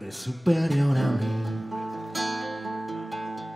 es superior a mí.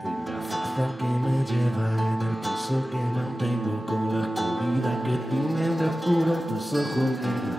La fuerza que me lleva en el pulso que mantengo con la oscuridad que tienen de oscuro tus ojos negros.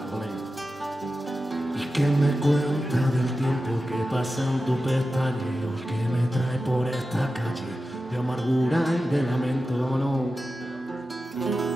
Y que me cuenta del tiempo que pasa en tu pestañeo, que me trae por esta calle de amargura y de lamento, no.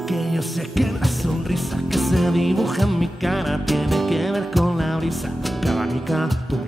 Que yo sé que la sonrisa que se dibuja en mi cara tiene que ver con la brisa que abanica tu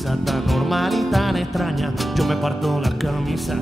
tan normal y tan extraña. Yo me parto la camisa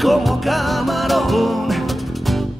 como camarón.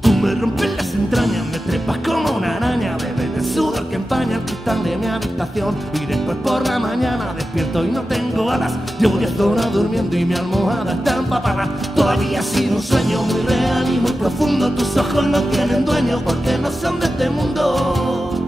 Tú me rompes las entrañas, me trepas como una araña, bebé de sudor que empaña el cristal de mi habitación. Y después por la mañana despierto y no tengo alas. Llevo diez horas durmiendo y mi almohada está empapada. Todavía ha sido un sueño muy real y muy profundo. Tus ojos no tienen dueño porque no son de este mundo.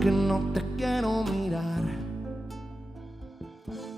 Que no te quiero mirar. thank you